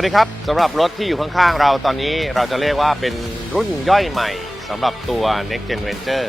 วัสดีครับสำหรับรถที่อยู่ข้างๆเราตอนนี้เราจะเรียกว่าเป็นรุ่นย่อยใหม่สำหรับตัว Next Gen Ranger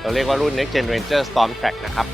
เราเรียกว่ารุ่น Next Gen Ranger Storm Track นะครับ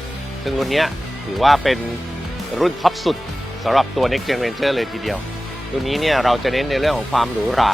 ซึ่งรุ่นนี้ถือว่าเป็นรุ่นท็อปสุดสำหรับตัว Next Gen Ranger เลยทีเดียว รุ่นนี้เนี่ยเราจะเน้นในเรื่องของความหรูหรา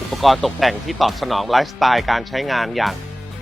อุปกรณ์ตกแต่งที่ตอบสนองไลฟ์สไตล์การใช้งานอย่าง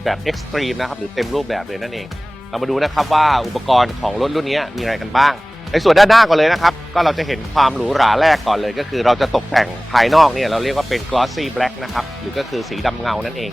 แบบเอ็กซ์ตรีมนะครับหรือเต็มรูปแบบเลยนั่นเอง เรามาดูนะครับว่าอุปกรณ์ของรถรุ่นนี้มีอะไรกันบ้าง ในส่วนด้านหน้าก่อนเลยนะครับ ก็เราจะเห็นความหรูหราแรกก่อนเลย ก็คือเราจะตกแต่งภายนอกเนี่ยเราเรียกว่าเป็น glossy black นะครับ หรือก็คือสีดำเงานั่นเอง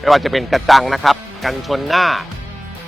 ไม่ว่าจะเป็นกระจังนะครับ กันชนหน้า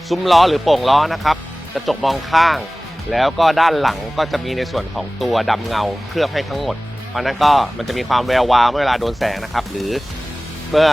ซุ้มล้อหรือโป่งล้อนะครับ กระจกมองข้าง แล้วก็ด้านหลังก็จะมีในส่วนของตัวดำเงาเคลือบให้ทั้งหมด เพราะนั้นก็มันจะมีความแวววาวเมื่อเวลาโดนแสงนะครับ หรือเมื่อ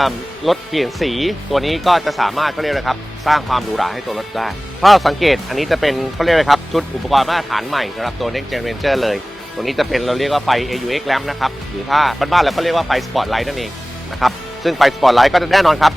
รถเปลี่ยนสีตัวนี้ก็จะสามารถเขาเรียกเลยครับ สร้างความหรูหราให้ตัวรถได้ ถ้าเราสังเกตอันนี้จะเป็นเขาเรียกเลยครับ ชุดอุปกรณ์มาตรฐานใหม่สำหรับตัว Next Gen Ranger เลย ตัวนี้จะเป็นเราเรียกว่าไฟ AUX lamp นะครับ หรือถ้าบ้านๆเราก็เรียกว่าไฟ Spotlight นั่นเองนะครับ ซึ่งไฟ Spotlight ก็จะแน่นอนครับ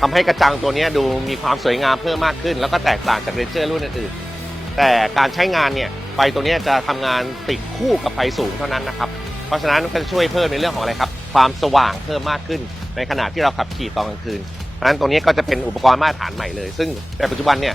ทำให้กระจังตัวนี้ดูมีความสวยงามเพิ่มมากขึ้น แล้วก็แตกต่างจาก Ranger รุ่นอื่นๆแต่การใช้งานเนี่ยไฟตัวนี้จะทำงานติดคู่กับไฟสูงเท่านั้นนะครับเพราะฉะนั้นก็จะช่วยเพิ่มในเรื่องของอะไรครับความสว่างเพิ่มมากขึ้น ในขณะที่เราขับขี่ตอนกลางคืน เพราะฉะนั้นตัวนี้ก็จะเป็นอุปกรณ์มาตรฐานใหม่เลย ซึ่งในปัจจุบันเนี่ย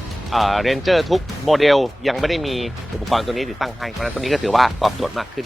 เรนเจอร์ทุกโมเดลยังไม่ได้มีอุปกรณ์ตัวนี้ติดตั้งให้เพราะฉะนั้นตัวนี้ก็ถือว่าตอบโจทย์มากขึ้น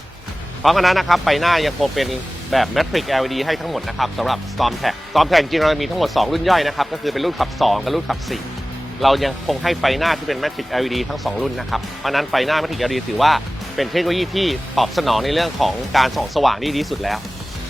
พร้อมกันนั้นนะครับไฟหน้ายังคงเป็นแบบ Matrix LED ให้ทั้งหมดนะครับสำหรับ Storm Tag Storm Tag จริงๆเรามีทั้งหมด 2 รุ่นย่อยนะครับก็คือเป็นรุ่นขับ 2 กับรุ่นขับ 4 เรายังคงให้ไฟหน้าที่เป็น Matrix LED ทั้ง 2 รุ่นนะครับเพราะนั้นไฟหน้า Matrix LED ถือว่าเป็นเทคโนโลยีที่ตอบสนองในเรื่องของการส่องสว่างที่ดีสุดแล้ว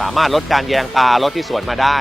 สามารถลดการแยงตารถที่สวนมาได้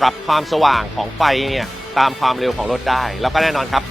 ปรับความสว่างของไฟเนี่ยตามความเร็วของรถได้ แล้วก็แน่นอนครับ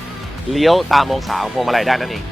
เลี้ยวตามองศาของพวงมาลัยได้นั่นเอง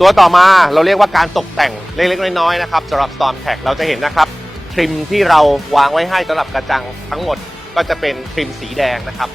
ตัวต่อมาเราเรียกว่าการตกแต่งเล็กๆน้อยๆนะครับสำหรับ Storm Tag เราจะเห็นนะครับ ทริมที่เราวางไว้ให้สำหรับกระจังทั้งหมดก็จะเป็นทริมสีแดงนะครับ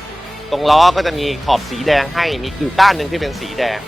ตรงล้อก็จะมีขอบสีแดงให้มีอยู่ด้านหนึ่งที่เป็นสีแดง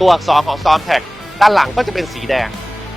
ตัวอักษรของ Storm Tag ด้านหลังก็จะเป็นสีแดง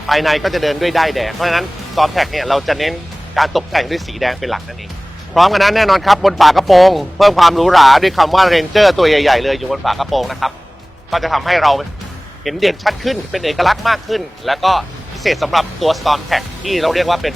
ภายในก็จะเดินด้วยด้ายแดงเพราะฉะนั้น Storm Tag เนี่ยเราจะเน้นการตกแต่งด้วยสีแดงเป็นหลักนั่นเอง พร้อมกันนั้นแน่นอนครับบนฝากระโปรงเพิ่มความหรูหราด้วยคำว่า Ranger ตัวใหญ่ๆเลยอยู่บนฝากระโปรงนะครับ ก็จะทำให้เราเห็นเด่นชัดขึ้นเป็นเอกลักษณ์มากขึ้น แล้วก็พิเศษสำหรับตัว Storm Tag ที่เราเรียกว่าเป็น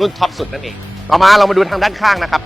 รุ่นท็อปสุดนั่นเอง ต่อมาเรามาดูทางด้านข้างนะครับ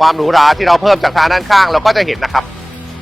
ความหรูหราที่เราเพิ่มจากทางด้านข้างเราก็จะเห็นนะครับ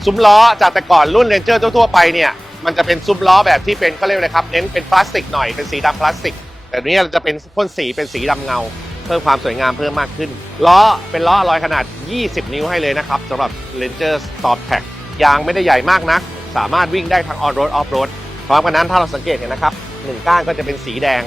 ซุ้มล้อจากแต่ก่อนรุ่น Ranger ทั่วๆไปเนี่ยมันจะเป็นซุ้มล้อแบบที่เป็นเขาเรียกอะไรครับเน้นเป็นพลาสติกหน่อยเป็นสีดำพลาสติก แต่เนี้เราจะเป็นพ่นสีเป็นสีดำเงา เพิ่มความสวยงามเพิ่มมากขึ้น ล้อเป็นล้ออลลอยขนาด 20 นิ้วให้เลยนะครับสำหรับ Ranger Storm Tag ยางไม่ได้ใหญ่มากนัก สามารถวิ่งได้ทั้งออนโรดออฟโรดพร้อมกันนั้นถ้าเราสังเกตเห็นนะครับหนึ่งก้านก็จะเป็นสีแดง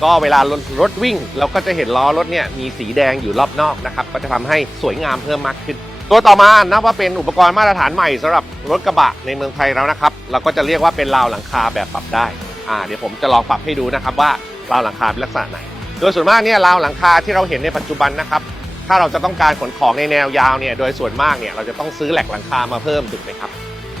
ก็เวลารถรถวิ่ง เราก็จะเห็นล้อรถเนี่ยมีสีแดงอยู่รอบนอกนะครับก็จะทำให้สวยงามเพิ่มมากขึ้น ตัวต่อมานับว่าเป็นอุปกรณ์มาตรฐานใหม่สำหรับรถกระบะในเมืองไทยแล้วนะครับเราก็จะเรียกว่าเป็นราวหลังคาแบบปรับได้อ่าเดี๋ยวผมจะลองปรับให้ดูนะครับว่าราวหลังคาเป็นลักษณะไหน โดยส่วนมากเนี่ยราวหลังคาที่เราเห็นในปัจจุบันนะครับ ถ้าเราจะต้องการขนของในแนวยาวเนี่ยโดยส่วนมากเนี่ยเราจะต้องซื้อแหลกหลังคามาเพิ่มถูกไหมครับ แ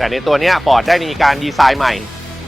ต่ในตัวเนี้ยฟอร์ดได้มีการดีไซน์ใหม่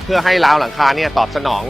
เพื่อให้ราวหลังคาเนี่ยตอบสนอง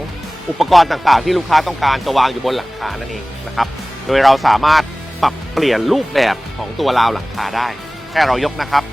อุปกรณ์ต่างๆ ที่ลูกค้าต้องการจะวางอยู่บนหลังคานั่นเองนะครับ โดยเราสามารถปรับเปลี่ยนรูปแบบของตัวราวหลังคาได้ แค่เรายกนะครับ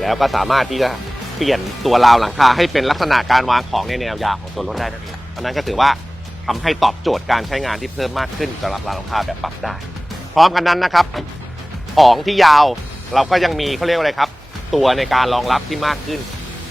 แล้วก็สามารถที่จะเปลี่ยนตัวราวหลังคาให้เป็นลักษณะการวางของในแนวยาวของตัวรถได้นั่นเองอันนั้นก็ถือว่า ทำให้ตอบโจทย์การใช้งานที่เพิ่มมากขึ้นสำหรับราวหลังคาแบบปรับได้ พร้อมกันนั้นนะครับของที่ยาวเราก็ยังมีเขาเรียกว่าอะไรครับ ตัวในการรองรับที่มากขึ้น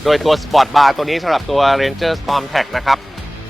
โดยตัวสปอร์ตบาร์ตัวนี้สำหรับตัว Ranger Storm Tag นะครับ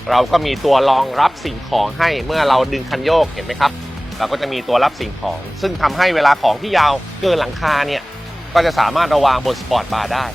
เราก็มีตัวรองรับสิ่งของให้เมื่อเราดึงคันโยกเห็นไหมครับ เราก็จะมีตัวรับสิ่งของ ซึ่งทำให้เวลาของที่ยาวเกินหลังคาเนี่ยก็จะสามารถระวางบนสปอร์ตบาร์ได้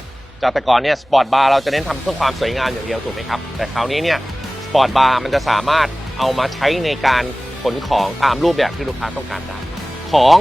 จากแต่ก่อนเนี่ยสปอร์ตบาร์เราจะเน้นทำเพื่อความสวยงามอย่างเดียวถูกไหมครับแต่คราวนี้เนี่ย ปอร์ตบาร์มันจะสามารถเอามาใช้ในการขนของตามรูปแบบที่ลูกค้าต้องการได้ ของ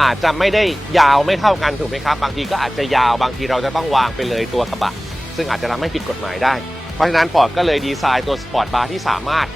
อาจจะไม่ได้ยาวไม่เท่ากันถูกไหมครับ บางทีก็อาจจะยาวบางทีเราจะต้องวางไปเลยตัวกระบะ ซึ่งอาจจะทำให้ผิดกฎหมายได้ เพราะฉะนั้นฟอร์ดก็เลยดีไซน์ตัวสปอร์ตบาร์ที่สามารถ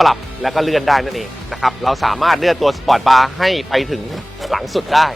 ปรับแล้วก็เลื่อนได้นั่นเองนะครับเราสามารถเลื่อนตัวสปอร์ตบาร์ให้ไปถึงหลังสุดได้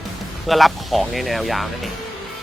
เพื่อรับของในแนวยาวนั่นเอง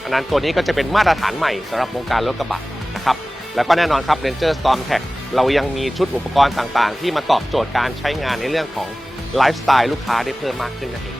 อันนั้นตัวนี้ก็จะเป็นมาตรฐานใหม่สำหรับวงการรถกระบะนะครับแล้วก็แน่นอนครับ Ranger Storm Tag เรายังมีชุดอุปกรณ์ต่างๆ ที่มาตอบโจทย์การใช้งานในเรื่องของไลฟ์สไตล์ลูกค้าได้เพิ่มมากขึ้นนั่นเอง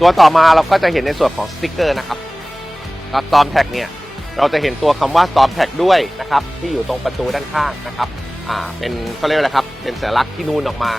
ตัวต่อมาเราก็จะเห็นในส่วนของสติกเกอร์นะครับครับ Storm Tag เนี่ยเราจะเห็นตัวคำว่า Storm Tag ด้วยนะครับที่อยู่ตรงประตูด้านข้างนะครับอ่าเป็นก็เรียกอะไรครับเป็นสัญลักษณ์ที่นูนออกมา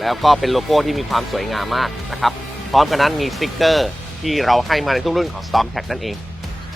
แล้วก็เป็นโลโก้ที่มีความสวยงามมากนะครับพร้อมกันนั้นมีสติกเกอร์ที่เราให้มาในทุกรุ่นของ Storm Tag นั่นเอง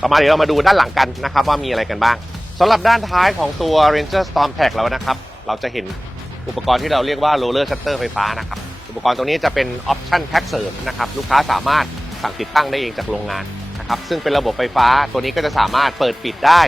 ต่อมาเดี๋ยวเรามาดูด้านหลังกันนะครับว่ามีอะไรกันบ้าง สำหรับด้านท้ายของตัว Ranger Storm Tag แล้วนะครับ เราจะเห็นอุปกรณ์ที่เราเรียกว่า roller shutter ไฟฟ้านะครับ อุปกรณ์ตรงนี้จะเป็นออปชั่นแพ็กเสริมนะครับ ลูกค้าสามารถสั่งติดตั้งได้เองจากโรงงานนะครับ ซึ่งเป็นระบบไฟฟ้าตัวนี้ก็จะสามารถเปิดปิดได้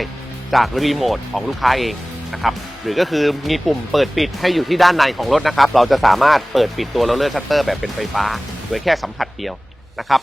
จากรีโมทของลูกค้าเองนะครับ หรือก็คือมีปุ่มเปิดปิดให้อยู่ที่ด้านในของรถนะครับ เราจะสามารถเปิดปิดตัว roller shutter แบบเป็นไฟฟ้า โดยแค่สัมผัสเดียวนะครับ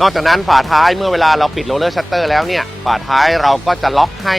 นอกจากนั้นฝาท้ายเมื่อเวลาเราปิดโรลเลอร์ชัตเตอร์แล้วเนี่ย ฝาท้ายเราก็จะล็อกให้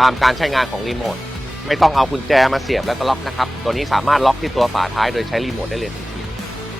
ตามการใช้งานของรีโมทไม่ต้องเอากุญแจมาเสียบแล้วก็ล็อกนะครับ ตัวนี้สามารถล็อกที่ตัวฝาท้ายโดยใช้รีโมทได้เลยทันที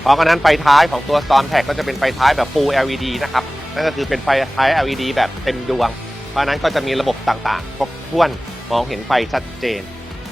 เพราะฉะนั้นไฟท้ายของตัว Storm Tag ก็จะเป็นไฟท้ายแบบ Full LED นะครับ นั่นก็คือเป็นไฟท้าย LED แบบเต็มดวง เพราะนั้นก็จะมีระบบต่างๆ ครบถ้วนมองเห็นไฟชัดเจน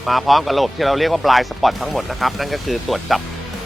มาพร้อมกับระบบที่เราเรียกว่า blind spot ทั้งหมดนะครับ นั่นก็คือตรวจจับ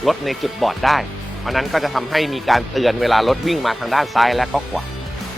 รถในจุดบอดได้ เพราะนั้นก็จะทำให้มีการเตือนเวลารถวิ่งมาทางด้านซ้ายและก็ขวา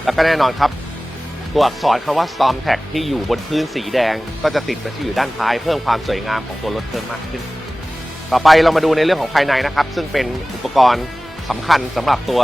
แล้วก็แน่นอนครับ ตัวอักษรคำว่า Storm Tag ที่อยู่บนพื้นสีแดง ก็จะติดไปที่อยู่ด้านท้ายเพิ่มความสวยงามของตัวรถเพิ่มมากขึ้น ต่อไปเรามาดูในเรื่องของภายในนะครับ ซึ่งเป็นอุปกรณ์สำคัญสำหรับตัว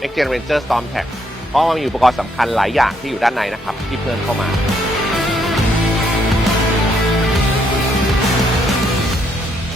Next Gen Ranger Storm Tag เพราะมันมีอุปกรณ์สำคัญหลายอย่างที่อยู่ด้านในนะครับ ที่เพิ่มเข้ามา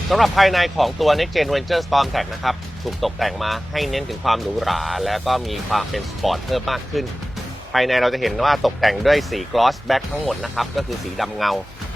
สำหรับภายในของตัว Next Gen Ranger Storm Tag นะครับ ถูกตกแต่งมาให้เน้นถึงความหรูหรา และก็มีความเป็นสปอร์ตเพิ่มมากขึ้น ภายในเราจะเห็นว่าตกแต่งด้วยสี gloss black ทั้งหมดนะครับ ก็คือสีดำเงา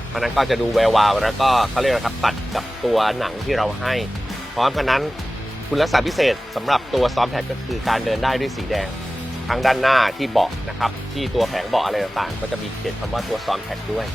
เพราะนั้นก็จะดูแวววาว แล้วก็เขาเรียกว่าครับตัดกับตัวหนังที่เราให้ พร้อมกันนั้นคุณลักษณะพิเศษสำหรับตัว Storm Tag ก็คือการเดินได้ด้วยสีแดงทั้งด้านหน้าที่เบาะนะครับ ที่ตัวแผงเบาะอะไรต่างๆ ก็จะมีเขียนคำว่าตัว Storm Tag ด้วย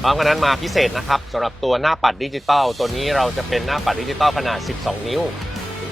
พร้อมกันนั้นมาพิเศษนะครับสำหรับตัวหน้าปัดดิจิตอลตัวนี้เราจะเป็นหน้าปัดดิจิตอลขนาด 12 นิ้ว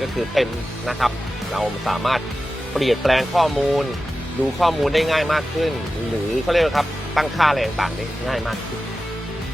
ก็คือเต็มนะครับ เราสามารถเปลี่ยนแปลงข้อมูล ดูข้อมูลได้ง่ายมากขึ้น หรือเขาเรียกว่าครับตั้งค่าอะไรต่างๆได้ง่ายมากขึ้น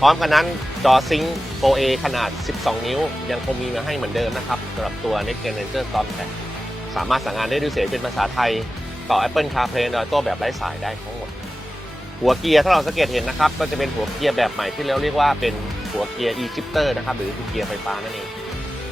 พร้อมกันนั้นจอซิงค์ 4A ขนาด 12 นิ้ว ยังคงมีมาให้เหมือนเดิมนะครับสำหรับตัว Next Gen Ranger Storm Tag สามารถสั่งงานได้ด้วยเสียงเป็นภาษาไทย ต่อ Apple CarPlay Android Auto แบบไร้สายได้ทั้งหมด หัวเกียร์ถ้าเราสังเกตเห็นนะครับ ก็จะเป็นหัวเกียร์แบบใหม่ที่เราเรียกว่าเป็นหัวเกียร์ e-shifter นะครับหรือคือเกียร์ไฟฟ้านั่นเอง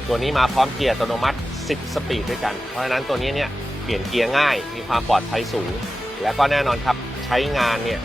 ตัวนี้มาพร้อมเกียร์อัตโนมัติ 10 สปีดด้วยกัน เพราะฉะนั้นตัวนี้เนี่ย เปลี่ยนเกียร์ง่าย มีความปลอดภัยสูง และก็แน่นอนครับใช้งานเนี่ย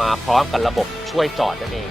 มาพร้อมกับระบบช่วยจอดนั่นเอง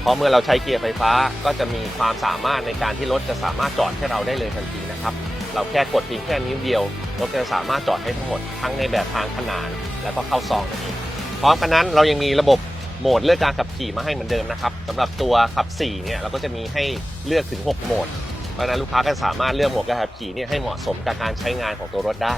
เพราะเมื่อเราใช้เกียร์ไฟฟ้าก็จะมีความสามารถในการที่รถจะสามารถจอดให้เราได้เลยทันทีนะครับ เราแค่กดเพียงแค่นิ้วเดียวรถจะสามารถจอดให้ทั้งหมดทั้งในแบบทางขนานแล้วก็เข้าซองนั่นเอง พร้อมกันนั้นเรายังมีระบบโหมดเลือกการขับขี่มาให้เหมือนเดิมนะครับสำหรับตัวขับ4เนี่ยเราก็จะมีให้เลือกถึง 6 โหมด เพราะนั้นลูกค้าก็สามารถเลือกโหมดการขับขี่เนี่ยให้เหมาะสมกับการใช้งานของตัวรถได้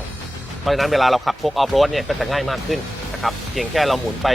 ราะฉะนั้นเวลาเราขับพวกออฟโรดเนี่ยก็จะง่ายมากขึ้นนะครับเพียงแค่เราหมุนไป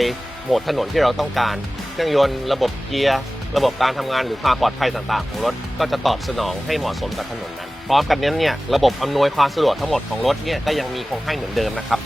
โหมดถนนที่เราต้องการ เครื่องยนต์ระบบเกียร์ระบบการทำงานหรือความปลอดภัยต่างๆ ของรถ ก็จะตอบสนองให้เหมาะสมกับถนนนั้น พร้อมกันนั้เนี่ยระบบอำนวยความสะดวกทั้งหมดของรถเนี่ยก็ยังมีคงให้เหมือนเดิมนะครับ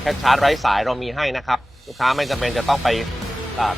แค่ชาร์จไร้สายเรามีให้นะครับลูกค้าไม่จำเป็นจะต้องไป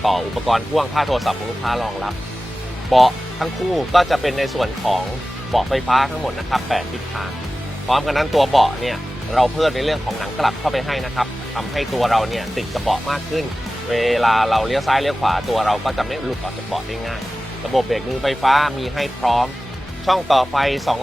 ต่ออุปกรณ์พ่วงค่าโทรศัพท์ของลูกค้ารองรับเบาะทั้งคู่ก็จะเป็นในส่วนของเบาะไฟฟ้าทั้งหมดนะครับ 8 ทิศทาง พร้อมกันนั้นตัวเบาะเนี่ย เราเพิ่มในเรื่องของหนังกลับเข้าไปให้นะครับทำให้ตัวเราเนี่ยติดกับเบาะมากขึ้น เวลาเราเลี้ยวซ้ายเลี้ยวขวาตัวเราก็จะไม่หลุดออกจากเบาะได้ง่าย ระบบเบรกมือไฟฟ้ามีให้พร้อม ช่องต่อไฟ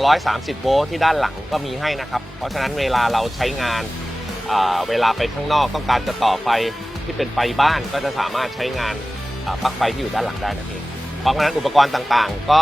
230 โวลต์ที่ด้านหลังก็มีให้นะครับ เพราะฉะนั้นเวลาเราใช้งานเวลาไปข้างนอกต้องการจะต่อไฟที่เป็นไฟบ้านก็จะสามารถใช้งานปลั๊กไฟที่อยู่ด้านหลังได้นั่นเองเพราะฉะนั้นอุปกรณ์ต่างๆ ก็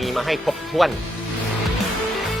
มีมาให้ครบถ้วน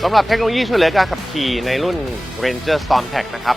สำหรับเทคโนโลยีช่วยเหลือการขับขี่ในรุ่น Ranger Storm Tag นะครับ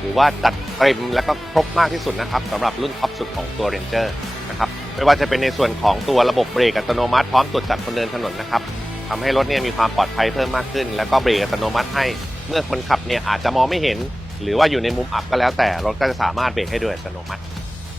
หรือว่าจัดเต็มและก็ครบมากที่สุดนะครับสำหรับรุ่นท็อปสุดของตัว Ranger นะครับไม่ว่าจะเป็นในส่วนของตัวระบบเบรกอัตโนมัติพร้อมตรวจจับคนเดินถนนนะครับทำให้รถเนี่ยมีความปลอดภัยเพิ่มมากขึ้น แล้วก็เบรกอัตโนมัติให้เมื่อคนขับเนี่ยอาจจะมองไม่เห็น หรือว่าอยู่ในมุมอับก็แล้วแต่รถก็จะสามารถเบรกให้โดยอัตโนมัติ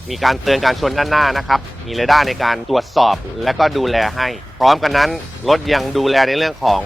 มีการเตือนการชนด้านหน้านะครับมีเรดาร์ในการตรวจสอบและก็ดูแลให้ พร้อมกันนั้นรถยังดูแลในเรื่องของ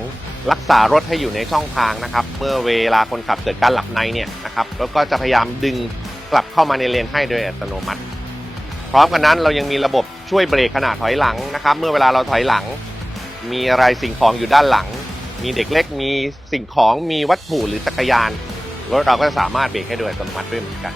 รักษารถให้อยู่ในช่องทางนะครับ เมื่อเวลาคนขับเกิดการหลับในเนี่ยนะครับรถก็จะพยายามดึงกลับเข้ามาในเลนให้โดยอัตโนมัติ พร้อมกันนั้นเรายังมีระบบช่วยเบรกขณะถอยหลังนะครับ เมื่อเวลาเราถอยหลัง มีอะไรสิ่งของอยู่ด้านหลัง มีเด็กเล็กมีสิ่งของมีวัตถุหรือจักรยานรถเราก็สามารถเบรกให้โดยอัตโนมัติด้วยเหมือนกัน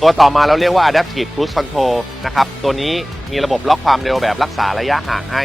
ตัวต่อมาเราเรียกว่า Adaptive Cruise Control นะครับตัวนี้มีระบบล็อกความเร็วแบบรักษาระยะห่างให้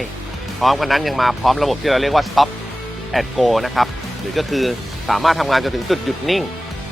พร้อมกันนั้นยังมาพร้อมระบบที่เราเรียกว่า Stop and Go นะครับหรือก็คือสามารถทำงานจนถึงจุดหยุดนิ่ง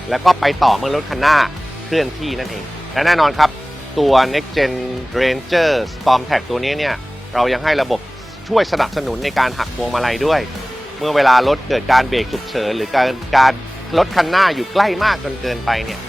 แล้วก็ไปต่อเมื่อรถคันหน้าเคลื่อนที่นั่นเอง และแน่นอนครับ ตัว Next Gen Ranger Storm Tag ตัวนี้เนี่ยเรายังให้ระบบช่วยสนับสนุนในการหักพวงมาลัยด้วย เมื่อเวลารถเกิดการเบรกฉุกเฉินหรือการการรถคันหน้าอยู่ใกล้มากจนเกินไปเนี่ย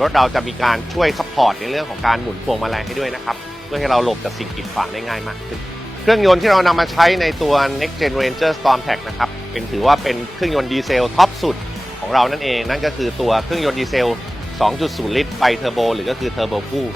รถเราจะมีการช่วยซัพพอร์ตในเรื่องของการหมุนพวงมาลัยให้ด้วยนะครับเพื่อให้เราหลบจากสิ่งกีดขวางได้ง่ายมากขึ้น เครื่องยนต์ที่เรานำมาใช้ในตัว Next Gen Ranger Storm Tag นะครับ เป็นถือว่าเป็นเครื่องยนต์ดีเซลท็อปสุดของเรานั่นเอง นั่นก็คือตัวเครื่องยนต์ดีเซล 2.0 ลิตรไบเทอร์โบหรือก็คือเทอร์โบคู่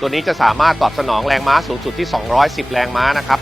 ตัวนี้จะสามารถตอบสนองแรงม้าสูงสุดที่ 210 แรงม้านะครับ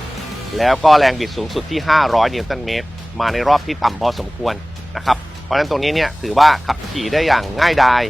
แล้วก็แรงบิดสูงสุดที่ 500 นิวตันเมตร มาในรอบที่ต่ำพอสมควรนะครับ เพราะฉะนั้นตรงนี้เนี่ยถือว่าขับขี่ได้อย่างง่ายดาย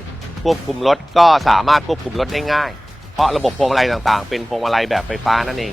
ควบคุมรถก็สามารถควบคุมรถได้ง่าย เพราะระบบพวงมาลัยต่างๆ เป็นพวงมาลัยแบบไฟฟ้านั่นเอง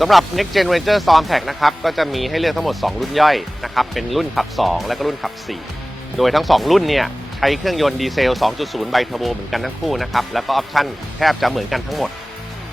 สำหรับ Next Gen Ranger Storm Tag นะครับก็จะมีให้เลือกทั้งหมด 2 รุ่นย่อยนะครับเป็นรุ่นขับ 2 และก็รุ่นขับ 4 โดยทั้ง 2 รุ่นเนี่ยใช้เครื่องยนต์ดีเซล 2.0 ไบเทอร์โบเหมือนกันทั้งคู่นะครับแล้วก็ออปชั่นแทบจะเหมือนกันทั้งหมด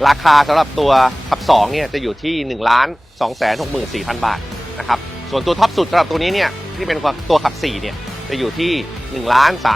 ราคาสำหรับตัวขับ2เนี่ยจะอยู่ที่1ล้าน2 6 4 0 0 0 บาทนะครับส่วนตัวท็อปสุดสำหรับตัวนี้เนี่ยที่เป็นตัวขับ4เนี่ยจะอยู่ที่1ล้าน3 9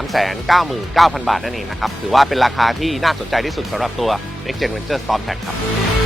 9 0 0 0 บาทนั่นเองนะครับถือว่าเป็นราคาที่น่าสนใจที่สุดสำหรับตัว Next Gen Ranger Storm Tag ครับ